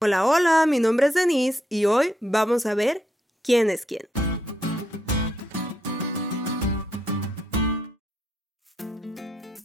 Hola, hola, mi nombre es Denise y hoy vamos a ver quién es quién.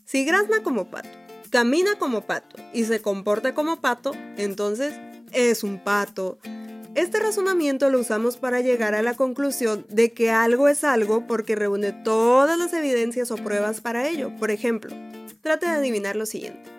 Si grazna como pato, camina como pato y se comporta como pato, entonces es un pato. Este razonamiento lo usamos para llegar a la conclusión de que algo es algo porque reúne todas las evidencias o pruebas para ello. Por ejemplo, trate de adivinar lo siguiente.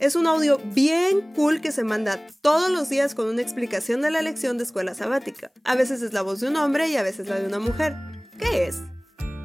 Es un audio bien cool que se manda todos los días con una explicación de la lección de escuela sabática. A veces es la voz de un hombre y a veces la de una mujer. ¿Qué es?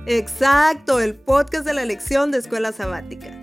Exacto, el podcast de la lección de escuela sabática.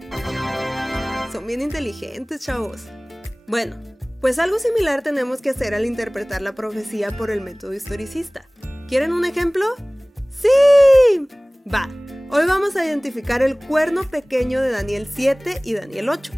Son bien inteligentes, chavos. Bueno, pues algo similar tenemos que hacer al interpretar la profecía por el método historicista. ¿Quieren un ejemplo? ¡Sí! Va, hoy vamos a identificar el cuerno pequeño de Daniel 7 y Daniel 8.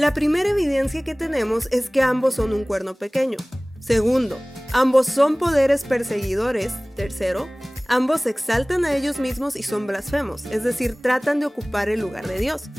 La primera evidencia que tenemos es que ambos son un cuerno pequeño. Segundo, ambos son poderes perseguidores. Tercero, ambos exaltan a ellos mismos y son blasfemos, es decir, tratan de ocupar el lugar de Dios.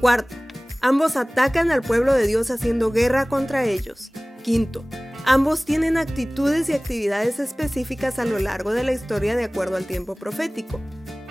Cuarto, ambos atacan al pueblo de Dios haciendo guerra contra ellos. Quinto, ambos tienen actitudes y actividades específicas a lo largo de la historia de acuerdo al tiempo profético.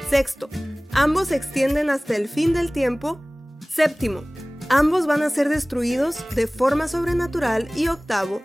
Sexto, ambos se extienden hasta el fin del tiempo. Séptimo, Ambos van a ser destruidos de forma sobrenatural y octavo,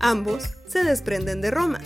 ambos se desprenden de Roma.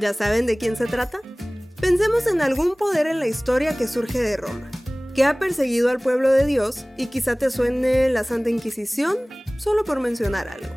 ¿Ya saben de quién se trata? Pensemos en algún poder en la historia que surge de Roma, que ha perseguido al pueblo de Dios y quizá te suene la Santa Inquisición, solo por mencionar algo.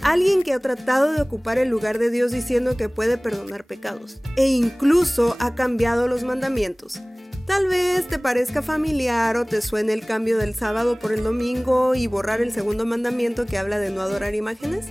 Alguien que ha tratado de ocupar el lugar de Dios diciendo que puede perdonar pecados e incluso ha cambiado los mandamientos, Tal vez te parezca familiar o te suene el cambio del sábado por el domingo y borrar el segundo mandamiento que habla de no adorar imágenes.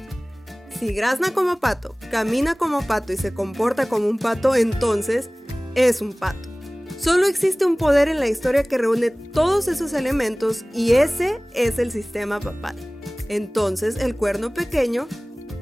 Si grazna como pato, camina como pato y se comporta como un pato, entonces es un pato. Solo existe un poder en la historia que reúne todos esos elementos y ese es el sistema papal. Entonces el cuerno pequeño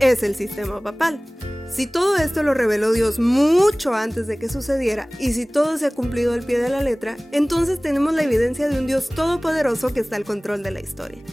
es el sistema papal. Si todo esto lo reveló Dios mucho antes de que sucediera y si todo se ha cumplido al pie de la letra, entonces tenemos la evidencia de un Dios todopoderoso que está al control de la historia.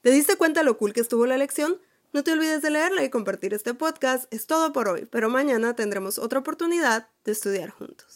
¿Te diste cuenta lo cool que estuvo la lección? No te olvides de leerla y compartir este podcast. Es todo por hoy, pero mañana tendremos otra oportunidad de estudiar juntos.